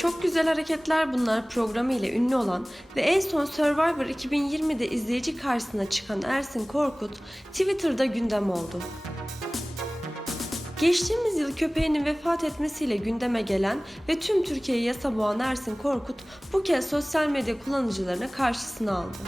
Çok Güzel Hareketler Bunlar programı ile ünlü olan ve en son Survivor 2020'de izleyici karşısına çıkan Ersin Korkut Twitter'da gündem oldu. Geçtiğimiz yıl köpeğinin vefat etmesiyle gündeme gelen ve tüm Türkiye'yi yasa boğan Ersin Korkut bu kez sosyal medya kullanıcılarını karşısına aldı.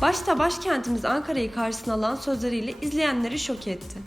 Başta başkentimiz Ankara'yı karşısına alan sözleriyle izleyenleri şok etti.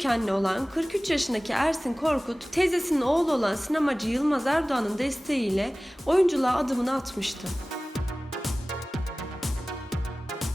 Kökenli olan 43 yaşındaki Ersin Korkut, teyzesinin oğlu olan sinemacı Yılmaz Erdoğan'ın desteğiyle oyunculuğa adımını atmıştı.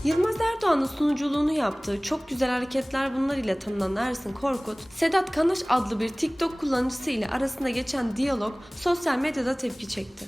Yılmaz Erdoğan'ın sunuculuğunu yaptığı Çok Güzel Hareketler Bunlar ile tanınan Ersin Korkut, Sedat Kanaş adlı bir TikTok kullanıcısı ile arasında geçen diyalog sosyal medyada tepki çekti.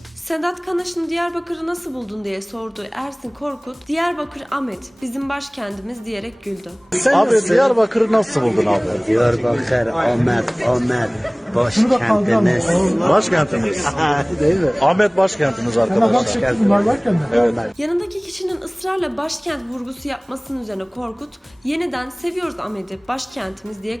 Sedat Kanaş'ın Diyarbakır'ı nasıl buldun diye sorduğu Ersin Korkut, Diyarbakır Ahmet, bizim başkentimiz diyerek güldü. Abi Diyarbakır'ı nasıl buldun abi? Diyarbakır, Ahmet, Ahmet, başkentimiz. Başkentimiz. Değil mi? Ahmet başkentimiz arkadaşlar. Bunlar varken de. Yanındaki kişinin ısrarla başkent vurgusu yapmasının üzerine Korkut, yeniden seviyoruz Ahmet'i, başkentimiz diye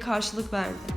karşılık verdi.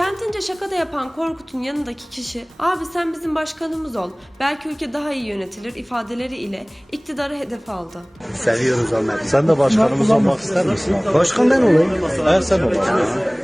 Kentince şaka da yapan Korkut'un yanındaki kişi, abi sen bizim başkanımız ol, belki ülke daha iyi yönetilir ifadeleri ile iktidarı hedef aldı. Seviyoruz Ahmet. Sen de başkanımız olmak ister misin? Başkan ben olayım. He sen ol.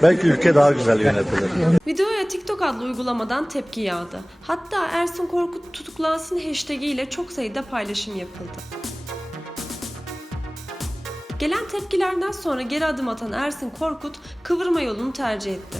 Belki ülke daha güzel yönetilir. Videoya TikTok adlı uygulamadan tepki yağdı. Hatta Ersin Korkut tutuklansın hashtag ile çok sayıda paylaşım yapıldı. Gelen tepkilerden sonra geri adım atan Ersin Korkut kıvırma yolunu tercih etti.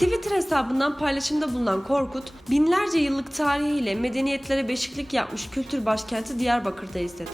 Twitter hesabından paylaşımda bulunan Korkut, binlerce yıllık tarihiyle medeniyetlere beşiklik yapmış kültür başkenti Diyarbakır'dayız dedi.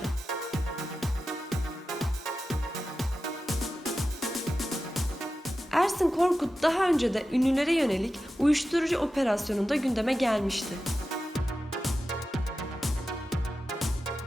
Ersin Korkut daha önce de ünlülere yönelik uyuşturucu operasyonunda gündeme gelmişti.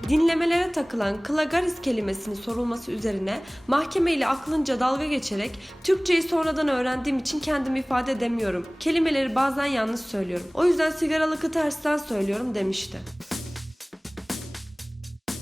Dinlemelere takılan klagaris kelimesinin sorulması üzerine mahkeme ile aklınca dalga geçerek Türkçeyi sonradan öğrendiğim için kendimi ifade edemiyorum. Kelimeleri bazen yanlış söylüyorum. O yüzden sigaralı tersten söylüyorum demişti.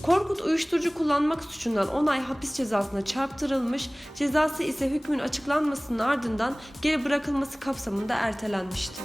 Korkut uyuşturucu kullanmak suçundan 10 ay hapis cezasına çarptırılmış, cezası ise hükmün açıklanmasının ardından geri bırakılması kapsamında ertelenmişti.